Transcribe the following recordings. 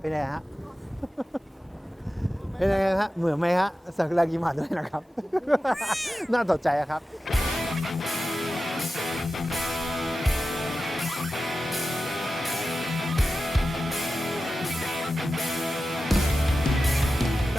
เป็นไงฮะ เป็นไงฮะ เหมือนไหมฮะสักุระกิมาด้วยนะครับ น่าตกใจอะครับ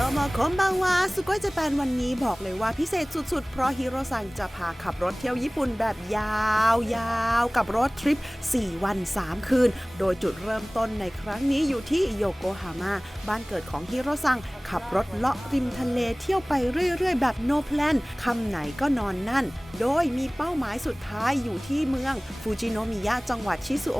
โดโมคมบังวาสุโกยเจแปนวันนี้บอกเลยว่าพิเศษสุดๆ เพราะฮิโรซังจะพาขับรถเที่ยวญี่ปุ่นแบบยาวๆ กับรถทริป 4 วัน 3 คืน โดยจุดเริ่มต้นในครั้งนี้อยู่ที่โยโกฮาม่าบ้านเกิดของฮิโรซัง ขับรถเลาะริมทะเลเที่ยวไปเรื่อยๆ แบบโนแพลนคำไหนก็นอนนั่น โดยมีเป้าหมายสุดท้ายอยู่ที่เมืองฟูจิโนมิยะจังหวัดชิซุโอ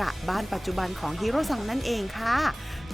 กะบ้านปัจจุบันของฮิโรซังนั่นเองค่ะ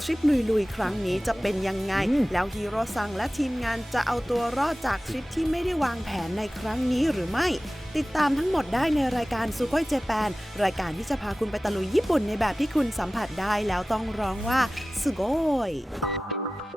ทริปลุยๆ ครั้งนี้จะเป็นยังไงอืมแล้วฮีโร่ซังและทีมงานจะเอาตัวรอดจากทริปที่ไม่ได้วางแผนในครั้งนี้หรือไม่ ติดตามทั้งหมดได้ในรายการซูโก y เจแปนรายการที่จะพาคุณไปตะลุยญี่ปุ่นในแบบที่คุณสัมผัสได้แล้วต้องร้องว่าสุโกย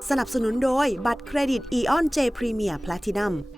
สนับสนุนโดยบัตรเครดิต Eon J Premier Platinum คุณผู้ชม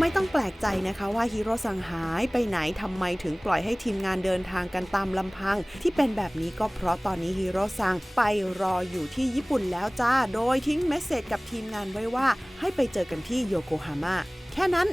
ไม่ต้องแปลกใจนะคะว่าฮีโร่สังหายไปไหนทำไมถึงปล่อยให้ทีมงานเดินทางกันตามลำพัง ที่เป็นแบบนี้ก็เพราะตอนนี้ฮีโร่ซังไปรออยู่ที่ญี่ปุ่นแล้วจ้า โดยทิ้งเมสเซจกับทีมงานไว้ว่า ให้ไปเจอกันที่โยโกฮาม่าแค่นั้น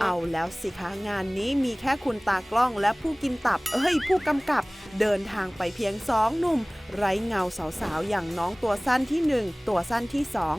เอาแล้วสิคะงานนี้มีแค่คุณตากล้องและผู้กินตับ เอ้ย ผู้กำกับ เดินทางไปเพียงสองหนุ่ม ไร้เงาสาวๆ อย่างน้องตัวสั้นที่หนึ่งตัวสั้นที่สอง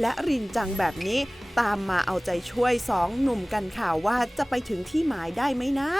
และรินจังแบบนี้ ตามมาเอาใจช่วยสองหนุ่มกันค่ะว่าจะไปถึงที่หมายได้ไหมนะ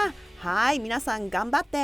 ไฮมินาซังกัมบัตเต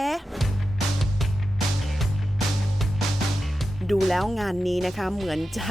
ดูแล้วงานนี้นะคะเหมือนจะ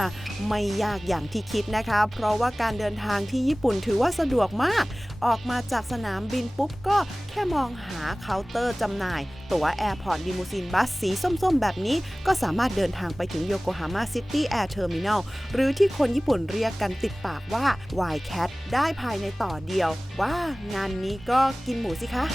ไม่ยากอย่างที่คิดนะคะ เพราะว่าการเดินทางที่ญี่ปุ่นถือว่าสะดวกมาก ออกมาจากสนามบินปุ๊บก็แค่มองหาเคาน์เตอร์จำหน่าย ตั๋วแอร์พอร์ตดิมูซินบัสสีส้มๆ แบบนี้ก็สามารถเดินทางไปถึงโยโกฮาม่าซิตี้แอร์เทอร์มินอลหรือที่คนญี่ปุ่นเรียกกันติดปากว่า Y-Cat ได้ภายในต่อเดียว ว่างานนี้ก็กินหมูสิคะ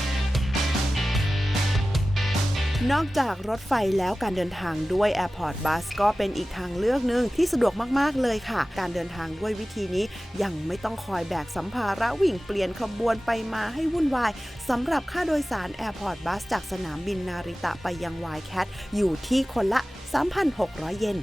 นอกจากรถไฟแล้วการเดินทางด้วย Airport Bus ก็เป็นอีกทางเลือกหนึ่งที่สะดวกมากๆเลยค่ะ การเดินทางด้วยวิธีนี้ยังไม่ต้องคอยแบกสัมภาระวิ่งเปลี่ยนขบวนไปมาให้วุ่นวายสำหรับค่าโดยสาร Airport Bus จากสนามบินนาริตะไปยัง YCAT อยู่ที่คนละ 3,600 เยน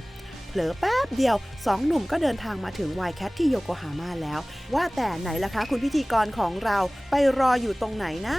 เผลอแป๊บเดียว 2 หนุ่มก็เดินทางมาถึง YCAT ที่โยโกฮาม่าแล้ว ว่าแต่ไหนล่ะคะคุณพิธีกรของเราไปรออยู่ตรงไหนนะ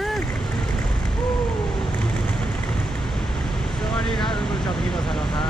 สวัส ดีครับคุณผู้ชมที่มาสนุกครั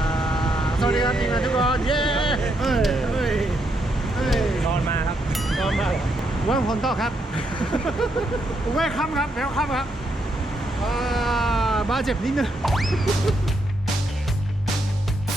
บสวัสดีครับทีมงานทุกคนเย้เฮ้ยเฮ้ยเฮ้ยนอนมาครับนอนมาว่างผลต่อครับเวลคัมครับเวลคัมครับอ่าบาดเจ็บนิดนึง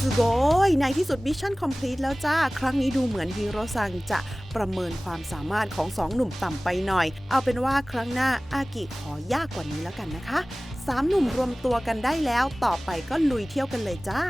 สโกยในที่สุดมิชชั่นคอมพลีทแล้วจ้า ครั้งนี้ดูเหมือนฮีโร่ซังจะประเมินความสามารถของสองหนุ่มต่ำไปหน่อย เอาเป็นว่าครั้งหน้าอากิขอยากกว่านี้แล้วกันนะคะสามหนุ่มรวมตัวกันได้แล้ว ต่อไปก็ลุยเที่ยวกันเลยจ้า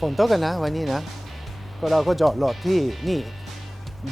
ฝนตกกันนะวันนี้นะ ก็เราก็จอดรถที่นี่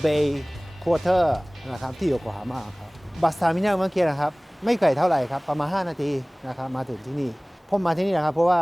เบย์ควอเตอร์นะครับที่โยโกฮาม่าครับ บัสทามินัลเมื่อกี้นะครับ ไม่ไกลเท่าไหร่ครับ ประมาณ 5 นาทีนะครับมาถึงที่นี่ ผมมาที่นี่นะครับเพราะว่า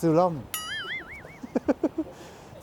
ซื้อล่ม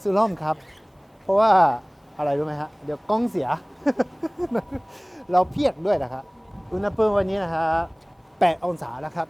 ซื้อล่มครับ เพราะว่าอะไรรู้ไหมฮะ เดี๋ยวกล้องเสีย เราเพียกด้วยนะครับอุณหภูมิวันนี้นะครับ8องศาแล้วครับ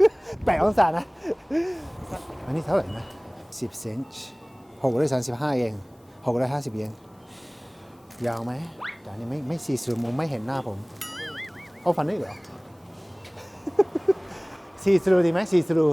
8องศานะ อันนี้เท่าไหร่นะ10เซนช์635เอง650เยนยาวไหมแต่อันนี้ไม่ไม่สีสูมุมไม่เห็นหน้าผมเอาฟันได้เหรอสีสรูดีไหมสีสรู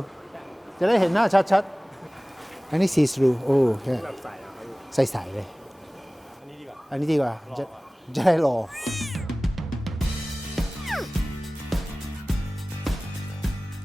จะได้เห็นหน้าชัดๆ อันนี้สีสรูโอ้ใช่แบบใส่อะครับใสๆเลย อันนี้ดีกว่า อันนี้ดีกว่าจะจะได้รอ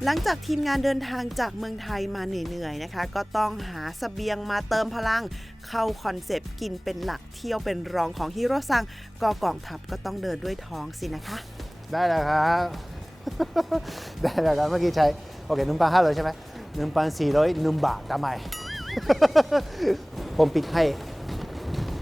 หลังจากทีมงานเดินทางจากเมืองไทยมาเหนื่อยๆนะคะ ก็ต้องหาสเสบียงมาเติมพลัง เข้าคอนเซปต์กินเป็นหลักเที่ยวเป็นรองของฮีโร่ซังก็กองทัพก็ต้องเดินด้วยท้องสินะคะ ได้แล้วครับ ได้แล้วครับ เมื่อกี้ใช้ โอเคหนึ่งพันห้าร้อยใช่ไหมหนึ่งพันสี่ร้อยหนึ่งบาททำไม ผมปิดให้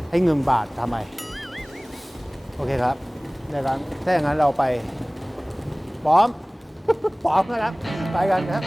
ให้เงินบาททำไม โอเคครับได้านถ้าอย่างนั้นเราไปพร้อมพร้อมนะครับ ไปกันครับ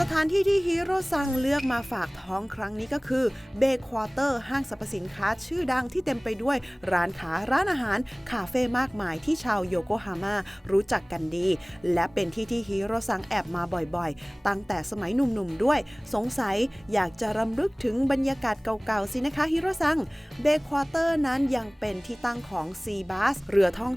สถานที่ที่ฮีโร่ซังเลือกมาฝากท้องครั้งนี้ก็คือเบควอเตอร์ห้างสรรพสินค้าชื่อดังที่เต็มไปด้วยร้านค้าร้านอาหาร คาเฟ่มากมายที่ชาวโยโกฮาม่ารู้จักกันดี และเป็นที่ที่ฮีโร่ซังแอบมาบ่อยๆ ตั้งแต่สมัยหนุ่มๆด้วย สงสัยอยากจะรำลึกถึงบรรยากาศเก่าๆสินะคะฮีโร่ซังเบควอเตอร์นั้นยังเป็นที่ตั้งของซีบัสเรือท่อง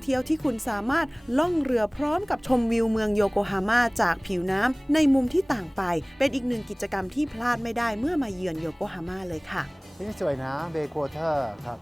เที่ยวที่คุณสามารถล่องเรือพร้อมกับชมวิวเมืองโยโกฮาม่าจากผิวน้ำในมุมที่ต่างไปเป็นอีกหนึ่งกิจกรรมที่พลาดไม่ได้เมื่อมาเยือนโยโกฮาม่าเลยค่ะนี่สวยนะเบโคเตอร์ครับ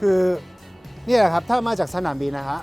คือเนี่ยแหละครับถ้ามาจากสนามบินนะฮะ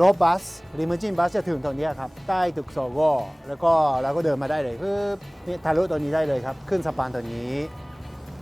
รถบัสริมจินบัสจะถึงตรงเนี้ยครับ ใต้ตึกโซโก้แล้วก็เราก็เดินมาได้เลยคือนี่ทะลุตัวนี้ได้เลยครับ ขึ้นสะพานตัวนี้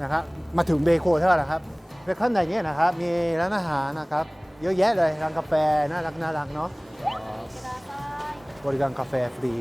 นะครับมาถึงเบโคเตอร์นะครับแล้วข้างในเนี้นะครับมีร้านอาหารนะครับเยอะแยะเลยร้านกาแฟน่ารักน่ารักเนาะบริการกาแฟฟรี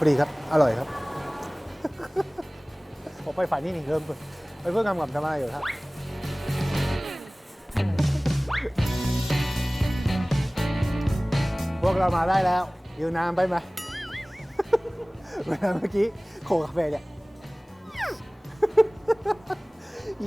ฟรีครับ อร่อยครับ ผมไปฝ่ายนี้นี่เริ่มไปเพื่อกำกับทำอะไรอยู่ครับพวกเรามาได้แล้ว อยู่นานไปไหมเวลาเมื่อกี้โคกาแฟเนี่ย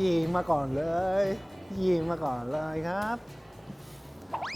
ยิงมาก่อนเลย ยิงมาก่อนเลยครับ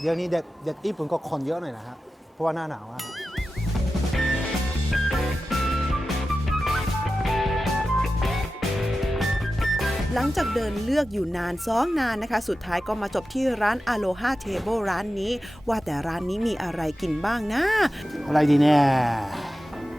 เดี๋ยวนี้เด็กเด็กญี่ปุ่นก็คนเยอะหน่อยนะครับเพราะว่าหน้าหนาวอะ หลังจากเดินเลือกอยู่นานซองนานนะคะ สุดท้ายก็มาจบที่ร้านอโลฮาเทเบิลร้านนี้ ว่าแต่ร้านนี้มีอะไรกินบ้างนะ อะไรดีเนี่ย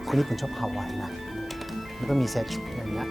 คนนี้ปุ่ชอบฮาวายนะมันก็มีเซตอย่างเงี้ย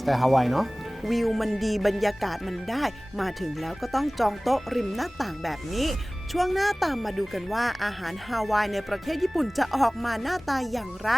สไตล์ฮาวายเนาะวิวมันดีบรรยากาศมันได้ มาถึงแล้วก็ต้องจองโต๊ะริมหน้าต่างแบบนี้ ช่วงหน้าตามมาดูกันว่าอาหารฮาวายในประเทศญี่ปุ่นจะออกมาหน้าตาอย่างไร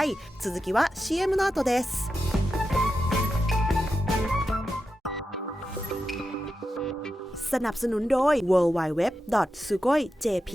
สุซุกิวะเชียมโนโตเดส สนับสนุนโดย w w w s u g o i j p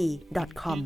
c o m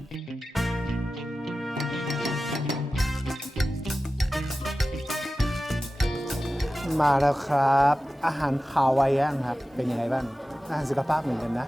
มาแล้วครับ อาหารฮาวายย่างครับ เป็นยังไงบ้าง อาหารสุขภาพเหมือนกันนะ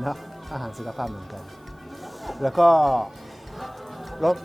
เนาะอาหารสุขภาพเหมือนกัน แล้วก็รถ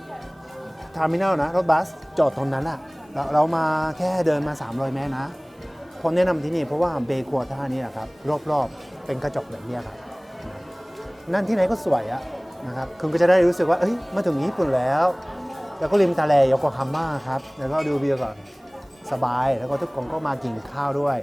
ทาร์มินัลนะ รถบัสจอดตรงนั้นอะเราเรามาแค่เดินมา 300 เมตรนะ ผมแนะนำที่นี่เพราะว่าเบคัวท่านี่นะครับรอบๆเป็นกระจกแบบนี้ครับนั่นที่ไหนก็สวยอะนะครับคุณก็จะได้รู้สึกว่าเอ้ยมาถึงญี่ปุ่นแล้ว แล้วก็ริมทะเลยโกฮาม่าครับแล้วก็ดูวิวก่อนสบาย แล้วก็ทุกคนก็มากินข้าวด้วย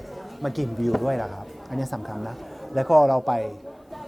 มากินวิวด้วยนะครับ อันนี้สำคัญนะแล้วก็เราไป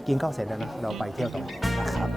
กินข้าวเสร็จแล้วนะเราไปเที่ยวต่อนะครับ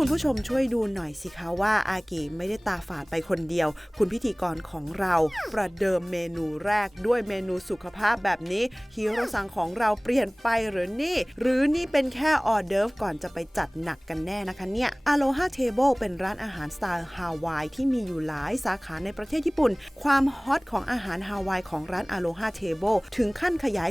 คุณผู้ชมช่วยดูหน่อยสิคะว่าอากิไม่ได้ตาฝาดไปคนเดียว คุณพิธีกรของเราประเดิมเมนูแรกด้วยเมนูสุขภาพแบบนี้ฮีโร่ซังของเราเปลี่ยนไปหรือนี่ หรือนี่เป็นแค่ออเดิร์ฟก่อนจะไปจัดหนักกันแน่นะคะเนี่ย Aloha Table เป็นร้านอาหารสไตล์ฮาวายที่มีอยู่หลายสาขาในประเทศญี่ปุ่น ความฮอตของอาหารฮาวายของร้าน Aloha Table ถึงขั้นขยาย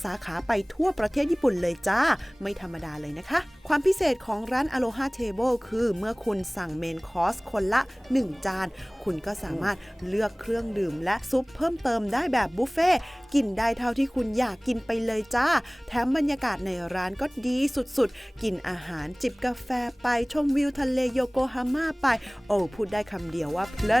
สาขาไปทั่วประเทศญี่ปุ่นเลยจ้า ไม่ธรรมดาเลยนะคะ ความพิเศษของร้าน Aloha Table คือเมื่อคุณสั่งเมนคอร์สคนละ 1 จาน คุณก็สามารถเลือกเครื่องดื่มและซุปเพิ่มเติมได้แบบบุฟเฟ่ต์กินได้เท่าที่คุณอยากกินไปเลยจ้า แถมบรรยากาศในร้านก็ดีสุดๆ กินอาหารจิบกาแฟไปชมวิวทะเลโยโกฮาม่าไป โอ้พูดได้คำเดียวว่าเพลิ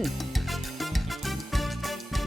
น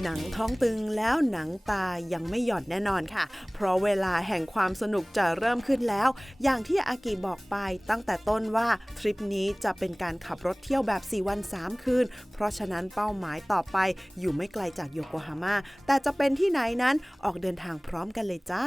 หนังท้องตึงแล้วหนังตายังไม่หย่อนแน่นอนค่ะ เพราะเวลาแห่งความสนุกจะเริ่มขึ้นแล้ว อย่างที่อากิบอกไปตั้งแต่ต้นว่าทริปนี้จะเป็นการขับรถเที่ยวแบบ 4 วัน 3 คืน เพราะฉะนั้นเป้าหมายต่อไปอยู่ไม่ไกลจากโยโกฮาม่าแต่จะเป็นที่ไหนนั้นออกเดินทางพร้อมกันเลยจ้า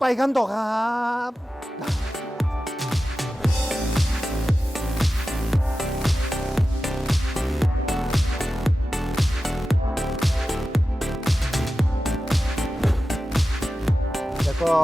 ไปกันต่อครับ แล้วก็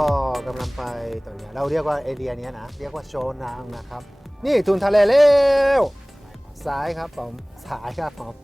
กำลังไปตรงนี้เราเรียกว่าเอเรียเนี้ยนะ เรียกว่าโชนางนะครับ นี่ทุนทะเลเร็วซ้ายครับผมสายครับผม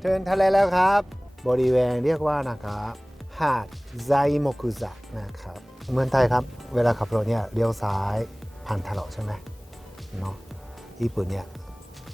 เทินทะเลแล้วครับ บริเวณเรียกว่านะครับหาดไซโมกุซะนะครับเมืองไทยครับเวลาขับรถเนี่ยเลี้ยวซ้ายผ่านถนนใช่ไหมเนาะญี่ปุ่นเนี่ย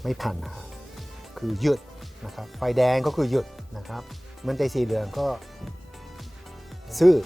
ไม่ผ่านนะครับคือหยุดนะครับไฟแดงก็คือหยุดนะครับเมืองไทยสีเหลืองก็ซื่อ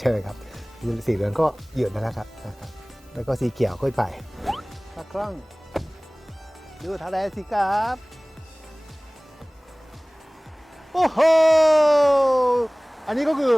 ใช่ครับสีเหลืองก็หยุดนะครับนะครับ แล้วก็สีเขียวค่อยไปตาคล้องดูทะเลสิครับ โอ้โห อันนี้ก็คือ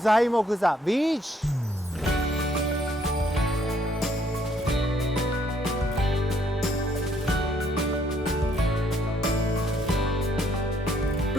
ไซโมกุซะบีช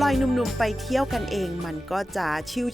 ล่อยหนุ่มๆไปเที่ยวกันเอง มันก็จะ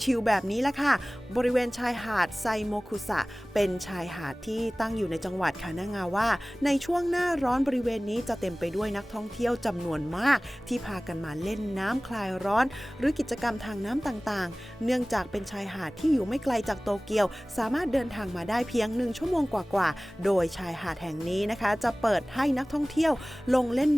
ชิลๆแบบนี้แหละค่ะ บริเวณชายหาดไซโมคุสะ เป็นชายหาดที่ตั้งอยู่ในจังหวัดคานางาว่า ในช่วงหน้าร้อนบริเวณนี้จะเต็มไปด้วยนักท่องเที่ยวจำนวนมาก ที่พากันมาเล่นน้ำคลายร้อน หรือกิจกรรมทางน้ำต่างๆ เนื่องจากเป็นชายหาดที่อยู่ไม่ไกลจากโตเกียว สามารถเดินทางมาได้เพียงหนึ่งชั่วโมงกว่าๆ โดยชายหาดแห่งนี้นะคะ จะเปิดให้นักท่องเที่ยวลงเล่น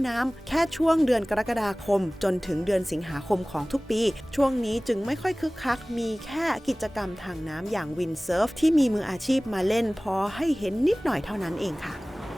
น้ำแค่ช่วงเดือนกรกฎาคม จนถึงเดือนสิงหาคมของทุกปี ช่วงนี้จึงไม่ค่อยคึกคัก มีแค่กิจกรรมทางน้ำอย่างวินเซิร์ฟที่มีมืออาชีพมาเล่นพอให้เห็นนิดหน่อยเท่านั้นเองค่ะ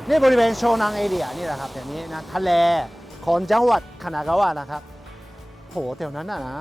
นี่บริเวณโชนังเอเรียนี่แหละครับอย่างนี้นะทะเลของจังหวัดคานากาวะนะครับโหแถวนั้นน่ะนะ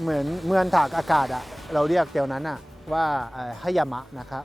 เหมือนเมืองถากอากาศอะเราเรียกแถวนั้นอะว่าฮายามะนะครับ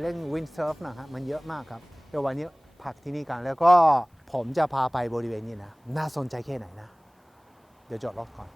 เล่นวินเซิร์ฟนะครับมันเยอะมากครับเดี๋ยววันนี้พักที่นี่กันแล้วก็ผมจะพาไปบริเวณนี้นะ น่าสนใจแค่ไหนนะ เดี๋ยวจอดรถก่อน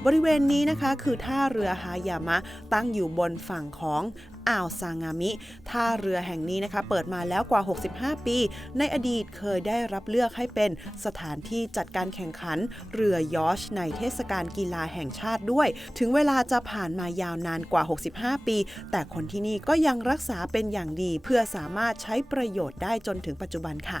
บริเวณนี้นะคะคือท่าเรือฮายามะตั้งอยู่บนฝั่งของ อ่าวซางามิ ท่าเรือแห่งนี้นะคะ เปิดมาแล้วกว่า 65 ปี ในอดีตเคยได้รับเลือกให้เป็นสถานที่จัดการแข่งขัน เรือยอชในเทศกาลกีฬาแห่งชาติด้วย ถึงเวลาจะผ่านมายาวนานกว่า 65 ปี แต่คนที่นี่ก็ยังรักษาเป็นอย่างดี เพื่อสามารถใช้ประโยชน์ได้จนถึงปัจจุบันค่ะ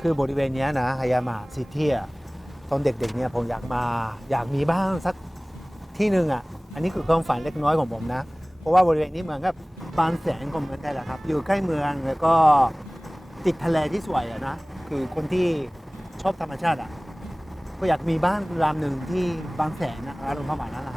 คือบริเวณนี้นะฮายามะซิตี้ตอนเด็กๆเนี่ยผมอยากมาอยากมีบ้างสักที่หนึ่งอะ อันนี้คือความฝันเล็กน้อยของผมนะ เพราะว่าบริเวณนี้เหมือนกับ บางแสนก็เหมือนกันแหละครับ อยู่ใกล้เมืองแล้วก็ติดทะเลที่สวยอะนะ คือคนที่ชอบธรรมชาติอะก็อยากมีบ้านรามหนึ่งที่บางแสนนะอารมณ์ประมาณนั้นแหละ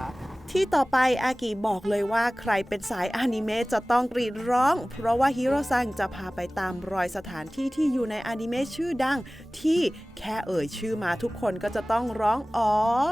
ที่ต่อไปอากิบอกเลยว่าใครเป็นสายอนิเมะจะต้องกรีดร้อง เพราะว่าฮิโร่ซังจะพาไปตามรอยสถานที่ที่อยู่ในอนิเมะชื่อดัง ที่แค่เอ่ยชื่อมาทุกคนก็จะต้องร้องอ๋อ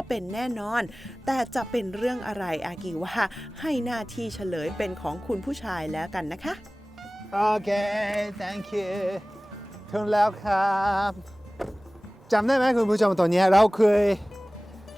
เป็นแน่นอน แต่จะเป็นเรื่องอะไรอากิว่าให้หน้าที่เฉลยเป็นของคุณผู้ชายแล้วกันนะคะโอเค thank you ถึงแล้วครับจำได้ไหมคุณผู้ชมตัวเนี้เราเคย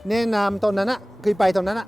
แนะนำตอนนั้นอะเคยไปตอนนั้นอะ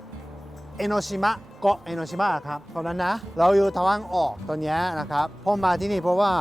เอโนชิมะเกาะเอโนชิมะครับตอนนั้นนะ เราอยู่ตะวันออกตอนนี้นะครับผมมาที่นี่เพราะว่า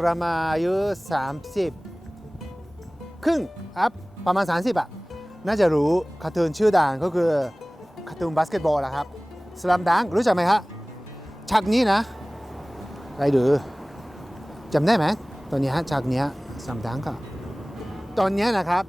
ประมาณอายุ 30 ครึ่งครับประมาณ 30อะน่าจะรู้การ์ตูนชื่อดังก็คือการ์ตูนบาสเกตบอลแหละครับสลัมดังรู้จักไหมครับฉากนี้นะไรหรือจำได้ไหมตอนนี้ยฉากนี้ยสามดังค่ะตอนนี้นะครับ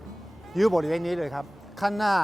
อยู่บริเวณนี้เลยครับข้างหน้า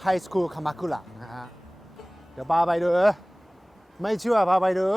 ไฮสคูลคามาคุระนะฮะ ดี๋ยวพาไปดูไม่เชื่อพาไปดู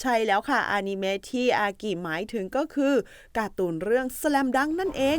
ใช่แล้วค่ะอนิเมะที่อากิหมายถึงก็คือการ์ตูนเรื่อง Slam Dunk นั่นเอง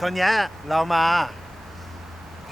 ตอนเนี้ยเรามา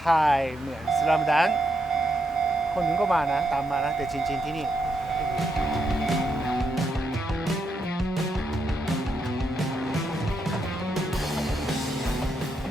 ถ่ายเหมือนสลัมดังคนหนึงก็มานะ ตามมานะ แต่จริง ๆ ที่นี่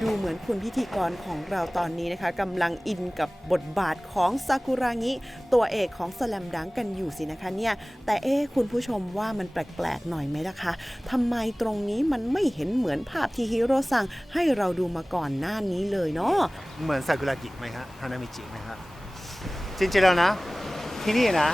ดูเหมือนคุณพิธีกรของเราตอนนี้นะคะกำลังอินกับบทบาทของซากุรางิตัวเอกของสแลมดังกันอยู่สินะคะเนี่ยแต่เอ๊คุณผู้ชมว่ามันแปลกๆหน่อยไหมล่ะคะทำไมตรงนี้มันไม่เห็นเหมือนภาพที่ฮิโร่ซังให้เราดูมาก่อนหน้านี้เลยเนาะเหมือนซากุระกิไหมฮะฮานามิจิไหมครับจริงๆแล้วนะ ที่นี่นะ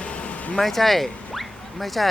ไม่ใช่ไม่ใช่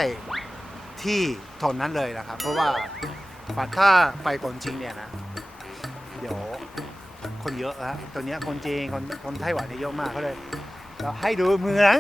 ที่โทนนั้นเลยนะครับ เพราะว่าฝาถ้าไปก่อนจริงเนี่ยนะ คนเยอะฮะตัวเนี้ยคนจีนคนคนไต้หวันเนี่ยเยอะมากเขาเลยเราให้ดูเมือง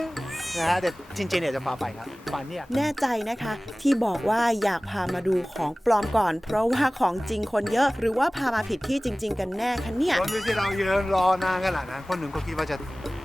นะฮะแต่จริงๆเนี่ยจะพาไปครับฝันเนี่ยแน่ใจนะคะที่บอกว่าอยากพามาดูของปลอมก่อน เพราะว่าของจริงคนเยอะ หรือว่าพามาผิดที่จริง ๆ กันแน่คะเนี่ยตอนนี้ที่เรายืนรอนานขนาดนั้นคนหนึ่งก็คิดว่าจะ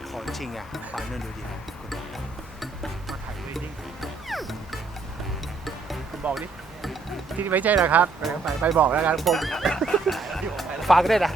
ขอจริงอะไปนู่นดูดิมาถ่ายวีดิ้งบอกดิที่ไม่ใช่นะครับไปไปไปบอกแล้วกันผมฝากด้วยนะ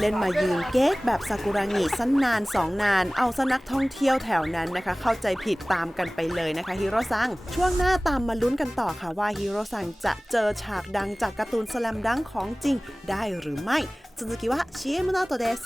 เล่นมายืนเก๊กแบบซากุระงิสั้นนานสองนาน เอาสนักท่องเที่ยวแถวนั้นนะคะ เข้าใจผิดตามกันไปเลยนะคะฮิโร่ซัง ช่วงหน้าตามมาลุ้นกันต่อค่ะว่าฮิโร่ซังจะเจอฉากดังจากการ์ตูนสแลมดังของจริงได้หรือไม่ 続きは CM の後です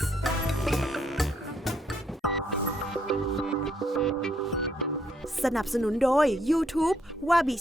สนับสนุนโดย YouTube วาบิ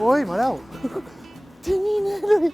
โอ้ยมาแล้ว ที่นี่แน่เลย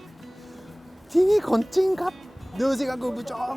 ที่นี่คนจริงครับ ดูสิครับคุณผู้ชม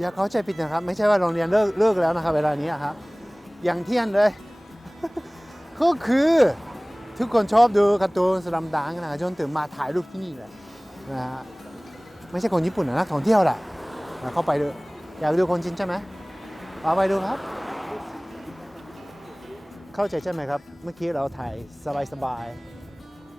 อย่าเข้าใจผิดนะครับ ไม่ใช่ว่าโรงเรียนเลิกเลิกแล้วนะครับ เวลานี้อะครับอย่างเที่ยงเลย ก็คือทุกคนชอบดูการ์ตูนสลัมดังนะครับจนถึงมาถ่ายรูปที่นี่แหละนะฮะไม่ใช่คนญี่ปุ่นนะนักท่องเที่ยวแหละนะเข้าไปดูอยากดูคนจริงใช่ไหมเอาไปดูครับ เข้าใจใช่ไหมครับ เมื่อกี้เราถ่ายสบาย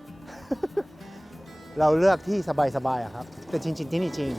ๆ เราเลือกที่สบายๆอะครับ แต่จริง ๆ ที่นี่จริง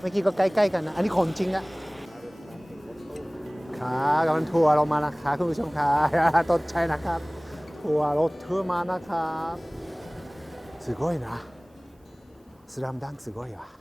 เมื่อกี้ก็ใกล้ๆกันนะ อันนี้คนจริงนะขากำลังทัวร์เรามานะคะคุณผู้ชมค่ะ ต้นใจนะครับ ทัวร์รถทัวร์มานะครับすごいなスラムダンクすごいわ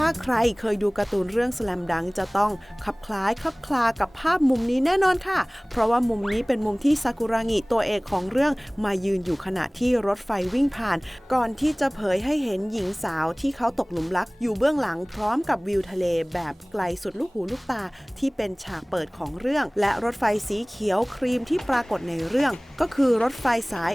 ถ้าใครเคยดูการ์ตูนเรื่อง Slam Dunk จะต้องคลับคล้ายคลับคลากับภาพมุมนี้แน่นอนค่ะ เพราะว่ามุมนี้เป็นมุมที่ซากุระงิตัวเอกของเรื่องมายืนอยู่ขณะที่รถไฟวิ่งผ่าน ก่อนที่จะเผยให้เห็นหญิงสาวที่เขาตกหลุมรักอยู่เบื้องหลังพร้อมกับวิวทะเลแบบไกลสุดลูกหูลูกตาที่เป็นฉากเปิดของเรื่อง และรถไฟสีเขียวครีมที่ปรากฏในเรื่อง ก็คือรถไฟสาย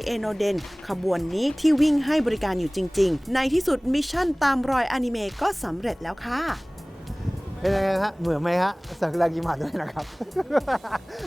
เอโนเดนขบวนนี้ที่วิ่งให้บริการอยู่จริง ๆ ในที่สุดมิชชั่นตามรอยอนิเมะก็สำเร็จร็จแล้วค่ะ เป็นยังไงฮะเหมือนไหมฮะสักุรากิมาด้วยนะครับ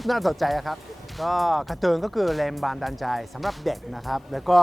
น่าสนใจอะครับ ก็การ์ตูนก็คือแรงบันดาลใจสำหรับเด็กนะครับ แล้วก็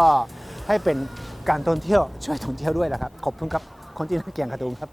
ให้เป็นการท่องเที่ยวช่วยท่องเที่ยวด้วยนะครับ ขอบคุณครับคนที่นักเกียงการ์ตูนครับ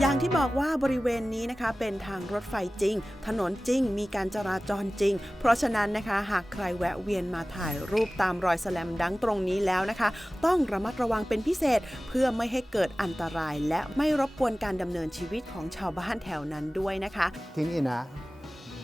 อย่างที่บอกว่าบริเวณนี้นะคะเป็นทางรถไฟจริง ถนนจริง มีการจราจรจริง เพราะฉะนั้นนะคะ หากใครแวะเวียนมาถ่ายรูปตามรอยแสลมดังตรงนี้แล้วนะคะ ต้องระมัดระวังเป็นพิเศษเพื่อไม่ให้เกิดอันตราย และไม่รบกวนการดำเนินชีวิตของชาวบ้านแถวนั้นด้วยนะคะ ที่นี่นะ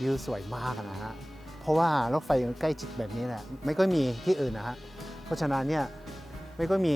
วิวสวยมากนะฮะเพราะว่ารถไฟใกล้จิตแบบนี้แหละไม่ก็มีที่อื่นนะฮะเพราะฉะนั้นเนี่ยไม่ก็มี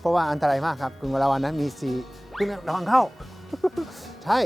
เพราะว่าอันตรายมากครับคุณวราวันนะมีสีคุณระวังเข้า ใช่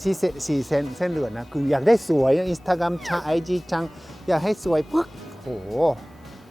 สีเซสีเส้นเส้นเหลืองนะคืออยากได้สวยอินสตาแกรมชาไอจีช่างอยากให้สวยปึ๊กโห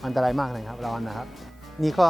อันตรายมากเลยครับระวังนะครับ นี่ก็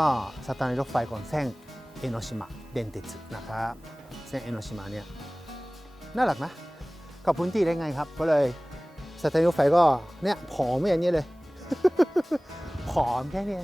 สถานีรถไฟของเส้นเอโนชิมะเดนเตสึนะครับเส้นเอโนชิมะเนี่ยน่ารักนะกับพื้นที่ได้ไงครับ ก็เลยสถานีรถไฟก็เนี่ยผอมอย่างนี้เลยผอมแค่นี้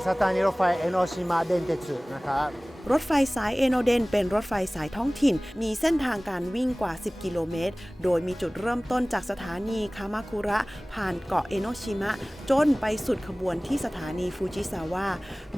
サタンニロファイ江ノ島電鉄なんか โนชิมะเดนเตสึนะครับรถไฟสายเอโนเดน เป็นรถไฟสายท้องถิ่น มีเส้นทางการวิ่งกว่า 10 กิโลเมตร โดยมีจุดเริ่มต้นจากสถานีคามาคุระ ผ่านเกาะเอโนชิมะ จนไปสุดขบวนที่สถานีฟูจิซาวะ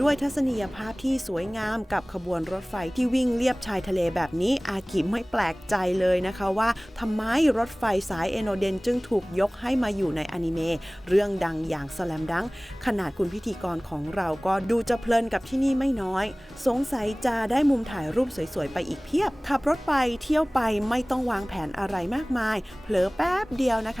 ด้วยทัศนียภาพที่สวยงามกับขบวนรถไฟที่วิ่งเลียบชายทะเลแบบนี้ อากิไม่แปลกใจเลยนะคะว่าทำไมรถไฟสายเอโนเดน จึงถูกยกให้มาอยู่ในอนิเมะเรื่องดังอย่างสแลมดังขนาดคุณพิธีกรของเราก็ดูจะเพลินกับที่นี่ไม่น้อย สงสัยจะได้มุมถ่ายรูปสวย ๆ ไปอีกเพียบ ขับรถไปเที่ยวไปไม่ต้องวางแผนอะไรมากมาย เผลอแป๊บเดียวนะค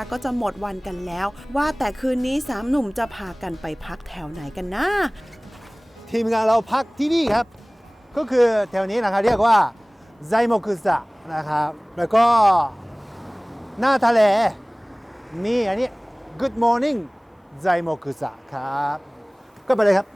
ะ ก็จะหมดวันกันแล้ว ว่าแต่คืนนี้สามหนุ่มจะพากันไปพักแถวไหนกันนะ ทีมงานเราพักที่นี่ครับ ก็คือแถวนี้นะครับเรียกว่าไซโมคุสะนะครับ แล้วก็หน้าทะเลมีอันนี้ Good Morning ไซโมคุสะครับ ก็ไปเลยครับ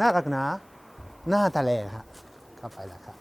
น่ารักนะหน้าทะเลครับ 乾杯だか。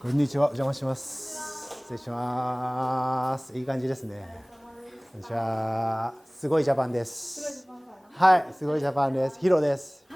こんにちは。お邪魔します。失礼します。いい感じですね。こんにちは。すごいジャパンです。はいすごいジャパンです。ヒロです。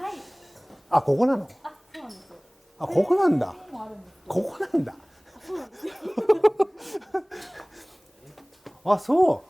あここなの？あここなんだ。ここなんだ。あそ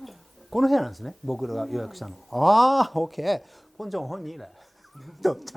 うこの部屋なんですね。僕らが予約したの。ああ、オッケー。本庄本人来。どっち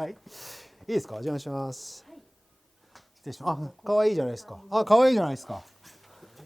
いいですか？お邪魔します、はい、失礼します。あ可愛いじゃないですか。あ可愛いじゃないですか。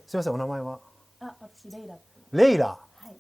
すみませんお名前は？あ私レイラ。レイラ。はい。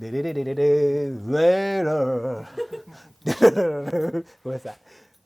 レレレレレレ。レラごめんなさい。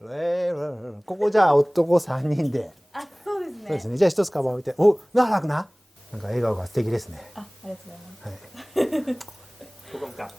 レラここじゃあ男三人で。あそうですね。そうですね。じゃあ一つカバン置いて。おな楽ななんか笑顔が素敵ですね。あありがとうございます。はい。ผู้กำกับ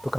ผู้ก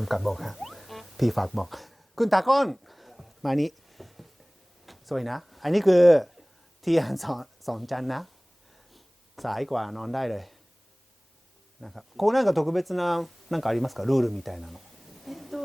มานี้ สวยนะ อันนี้คือที่อันสอนสอนจันนะ สายกว่านอนได้เลยนะครับこうなんか特別ななんかありますかルールみたいなのえっと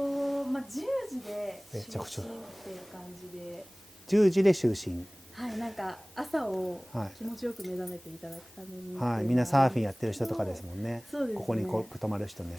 まあ10時でめちゃくちゃ就寝っていう感じで10時で就寝はいなんか朝をはい気持ちよく目覚めていただくためにはい、みんなサーフィンやってる人とかですもんね。そうですねここにこう泊まる人ね。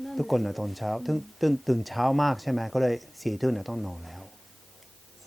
なんで ทุกคนนะตอนเช้าตื่นตื่นตื่นเช้ามากใช่ไหมก็เลยสี่ทุ่มเนี่ยต้องนอนแล้ว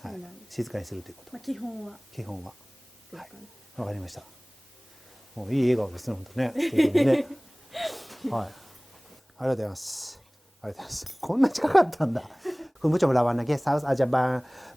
はい、静かにするということ、まあ、基本は基本はわ、はい、かりましたもういい笑顔ですね本当ねねはいありがとうございますありがとうございますこんな近かったんだคุณผู้ชมเราวันนะเกสเฮาส์อาจจะบาง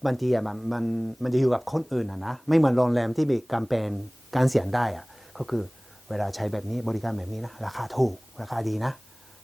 บางทีอะมันมันมันจะอยู่กับคนอื่นอะนะไม่เหมือนโรงแรมที่มีการเป็นการเสียงได้อะก็คือเวลาใช้แบบนี้บริการแบบนี้นะราคาถูกราคาดีนะ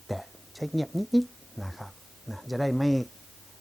แต่ใช้เงียบนิดๆนะครับนะจะได้ไม่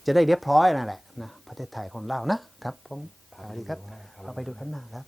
จะได้เรียบร้อยนั่นแหละนะประเทศไทยของเรานะครับผมสวัสดีครับเราไปดูข้างหน้าครับ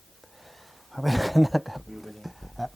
เอาไปดูข้างหน้าครับ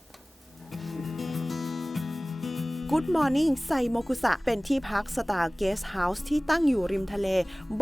Good Morning ไซโมกุสะ เป็นที่พักสตาร์เกสต์เฮาส์ที่ตั้งอยู่ริมทะเล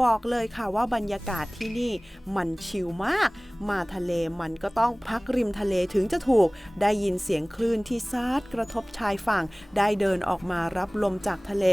บอกเลยค่ะว่าบรรยากาศที่นี่มันชิลมาก มาทะเลมันก็ต้องพักริมทะเลถึงจะถูก ได้ยินเสียงคลื่นที่ซาดกระทบชายฝั่ง ได้เดินออกมารับลมจากทะเล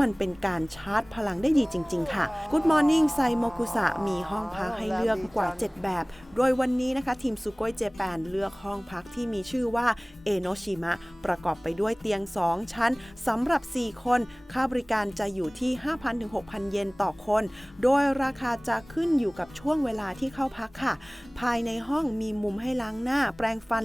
มันเป็นการชาร์จพลังได้ดีจริง ๆ ค่ะ Good Morning ไซโมกุสะมีห้องพักให้เลือกกว่า 7 แบบ โดยวันนี้นะคะ ทีมซูโกยเจแปนเลือกห้องพักที่มีชื่อว่าเอโนชิมะประกอบไปด้วยเตียง 2 ชั้นสำหรับ 4 คน ค่าบริการจะอยู่ที่ 5,000ถึง6,000 เยนต่อคน โดยราคาจะขึ้นอยู่กับช่วงเวลาที่เข้าพักค่ะ ภายในห้องมีมุมให้ล้างหน้า แปรงฟัน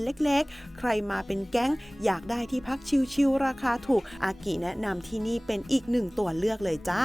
เล็กๆ ใครมาเป็นแก๊ง อยากได้ที่พักชิลๆราคาถูก อากิแนะนำที่นี่เป็นอีกหนึ่งตัวเลือกเลยจ้า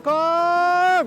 ตาคม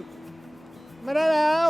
ไม่ได้แล้ว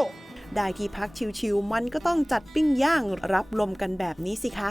ได้ที่พักชิวๆมันก็ต้องจัดปิ้งย่างรับลมกันแบบนี้สิคะ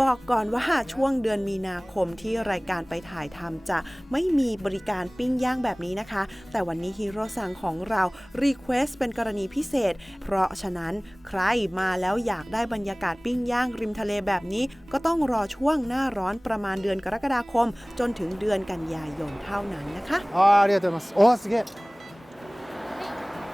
บอกก่อนว่าช่วงเดือนมีนาคมที่รายการไปถ่ายทำจะไม่มีบริการปิ้งย่างแบบนี้นะคะ แต่วันนี้ฮีโร่ซังของเรารีเควสเป็นกรณีพิเศษ เพราะฉะนั้นใครมาแล้วอยากได้บรรยากาศปิ้งย่างริมทะเลแบบนี้ ก็ต้องรอช่วงหน้าร้อนประมาณเดือนกรกฎาคม จนถึงเดือนกันยายนเท่านั้นนะคะ あーありがとうございますおーすげえ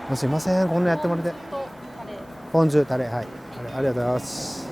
もうすいませんこんなやってもらって。ポン酢タレ。はい。ありがとうございます。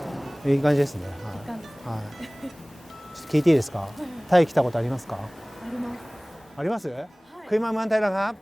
いい感じですね。はい、はい、ちょっと聞いていいですか？タイ来たことありますか？あります。食いまんまんタいだな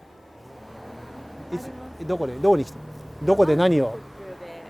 いつ？どこで？どこに来た？どこで？何を？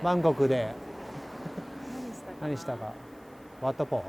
バンコクで。何したか。ワットポー。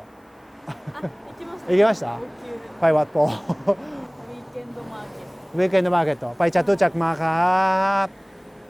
行きました。行きました？ファワットポー。ケッ เวกเกนมาร์เก็ตไปจตุจักรมาครับ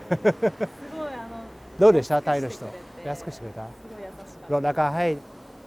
トすごいあのどうでしたタイの人安くしてくれたすごい優しかっลดราคาให้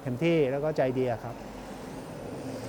เต็มที่แล้วก็ใจดีอะครับ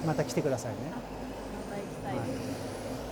また来てくださいねたまた行きたいで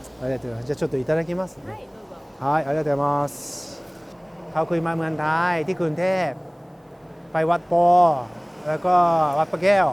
すありがとうございますじゃあちょっといただきますねはいどうぞはいありがとうございますเขาคุยมาเมืองไทยที่กรุงเทพไปวัดโปอแล้วก็วัดพระแก้ว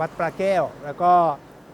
วัดพระแก้ว แล้วก็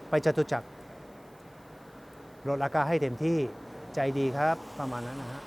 ไปจตุจักร ลดราคาให้เต็มที่ใจดีครับประมาณนั้นนะฮะ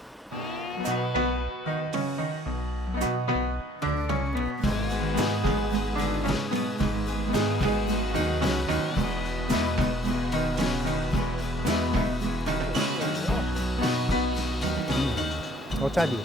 รสชาติดี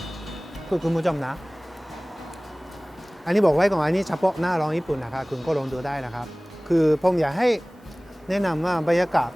คือคุณผู้ชมนะ อันนี้บอกไว้ก่อนอันนี้เฉพาะหน้าร้องญี่ปุ่นนะครับคุณก็ลองดูได้นะครับ คือผมอยากให้แนะนำว่าบรรยากาศ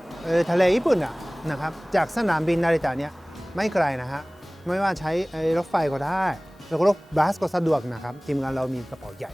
ทะเลญี่ปุ่นน่ะ นะครับจากสนามบินนาริตะเนี่ยไม่ไกลนะฮะไม่ว่าใช้เอ่อรถไฟก็ได้แล้วก็รถบัสก็สะดวกนะครับทีมงานเรามีกระเป๋าใหญ่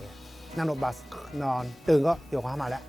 นั่งรถบัสนอนตื่นก็โยกเข้ามาแล้ว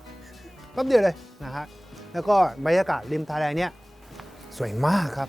แป๊บเดียวเลยนะฮะแล้วก็บรรยากาศริมทะเลเนี่ยสวยมากครับ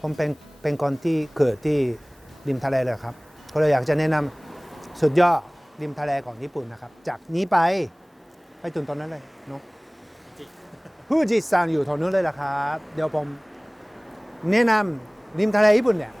ผมเป็นเป็นคนที่เกิดที่ริมทะเลเลยครับก็เลยอยากจะแนะนำสุดยอดริมทะเลของญี่ปุ่นนะครับ จากนี้ไปไปถึงตอนนั้นเลยเนาะ ฟูจิซังอยู่ตรงนู้นเลยละครับ เดี๋ยวผมแนะนำริมทะเลญี่ปุ่นเนี่ย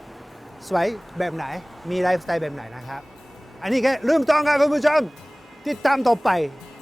สวยแบบไหนมีไลฟ์สไตล์แบบไหนนะครับ อันนี้แค่เริ่มต้นครับคุณผู้ชมติดตามต่อไป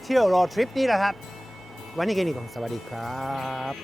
เที่ยวรอทริปนี้แหละครับ วันนี้แค่นี้ก่อนสวัสดีครับ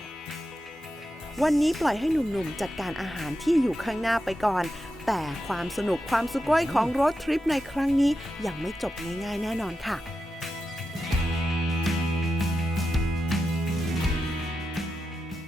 วันนี้ปล่อยให้หนุ่มๆ จัดการอาหารที่อยู่ข้างหน้าไปก่อน แต่ความสนุกความสุกอยของรถทริปในครั้งนี้ยังไม่จบง่ายๆแน่นอนค่ะ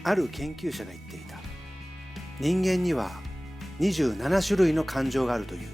ある研究者が言っていた。人間には27種類の感情があるという。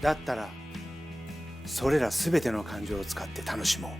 だったらそれら全ての感情を使って楽しも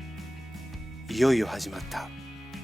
う。いよいよ始まった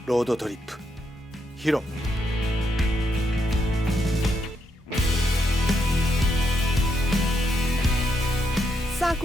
ロードトリップ。ヒロ。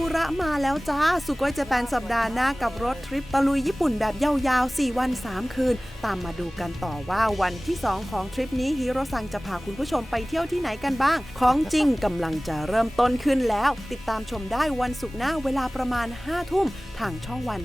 กุระมาแล้วจ้า สุโกยเจแปนสัปดาห์หน้ากับรถทริปตะลุยญี่ปุ่นแบบยาวๆ 4 วัน 3 คืน ตามมาดูกันต่อว่าวันที่ 2 ของทริปนี้ฮิโรซังจะพาคุณผู้ชมไปเที่ยวที่ไหนกันบ้าง ของจริงกำลังจะเริ่มต้นขึ้นแล้ว ติดตามชมได้วันศุกร์หน้าเวลาประมาณ 5 ทุ่ม ทางช่องวัน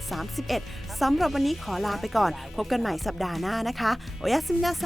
31 สำหรับวันนี้ขอลาไปก่อน พบกันใหม่สัปดาห์หน้านะคะโอยาสมินาไซ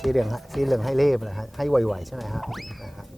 สีเหลืองฮะสีเหลืองให้เล่บนะฮะให้ไวๆใช่ไหมฮะนะครับ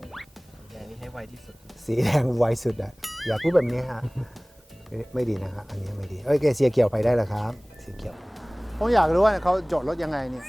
วที่สุด สีแดงไวสุดอะอย่าพูดแบบนี้ฮะ ไม่ไม่ดีนะฮะอันนี้ไม่ดีเอ้ยเกเสียเขียวไปได้แล้วครับสีเขียวผมอยากรู้ว่าเขาจอดรถยังไงเนี่ย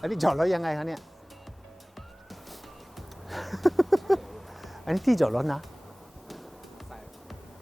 อันนี้จอดรถยังไงคะเนี่ย อันนี้ที่จอดรถนะ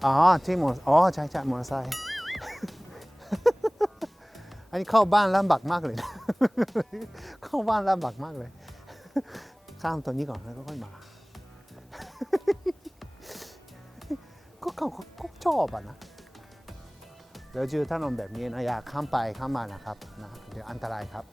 อ๋อที่มออ๋อใช่ใช่มอเตอร์ไซค์ อันนี้เข้าบ้านลำบากมากเลยนะเข้าบ้านลำบากมากเลย ข้ามตัวนี้ก่อนแล้วก็ค่อยมา ก็เขาก็ชอบอะนะแล้วเจอถนนแบบนี้นะอย่าข้ามไปข้ามมานะครับนะเดี๋ยวอันตรายครับ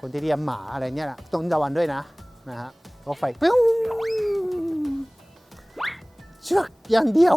คนที่เรียมหมาอะไรเนี่ยนะต้องระวังด้วยนะนะฮะรถไฟปิ้วเชือกอย่างเดียว